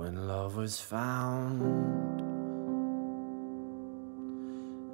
when love was found.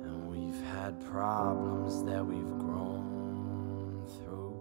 And we've had problems that we've grown through.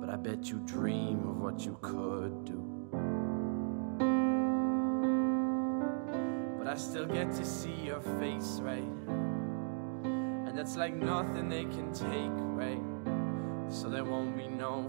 But I bet you dream of what you could do. But I still get to see your face, right? And that's like nothing they can take, right? So there won't be no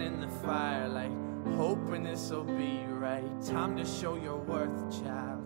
in the firelight. Hoping this'll be right. Time to show your worth, child.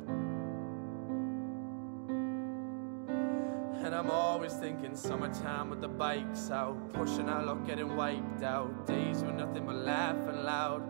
And I'm always thinking summertime with the bikes out. Pushing our luck, getting wiped out. Days with nothing but laughing loud.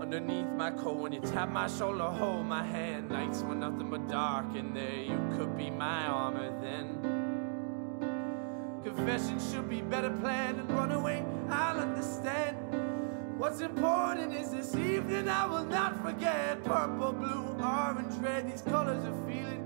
Underneath my coat, when you tap my shoulder, hold my hand. Nights when nothing but dark in there. You could be my armor then. Confession should be better planned and run away. What's important is this evening I will not forget. Purple, blue, orange, red, these colors of feeling.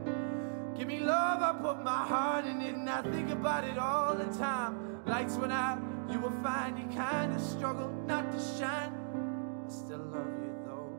Give me love, I put my heart in it, and I think about it all the time. Lights went out, you will find you kinda struggle not to shine. I still love you though,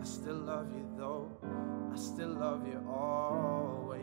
I still love you though, I still love you always.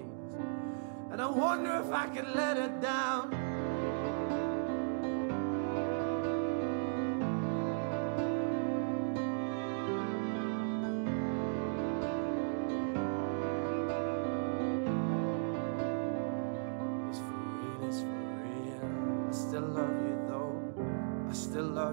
And I wonder if I can let her down.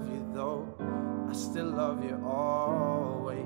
Love you though. I still love you always.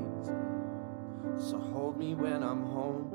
So hold me when I'm home.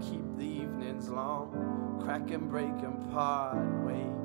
Keep the evenings long. Crack and break and part ways.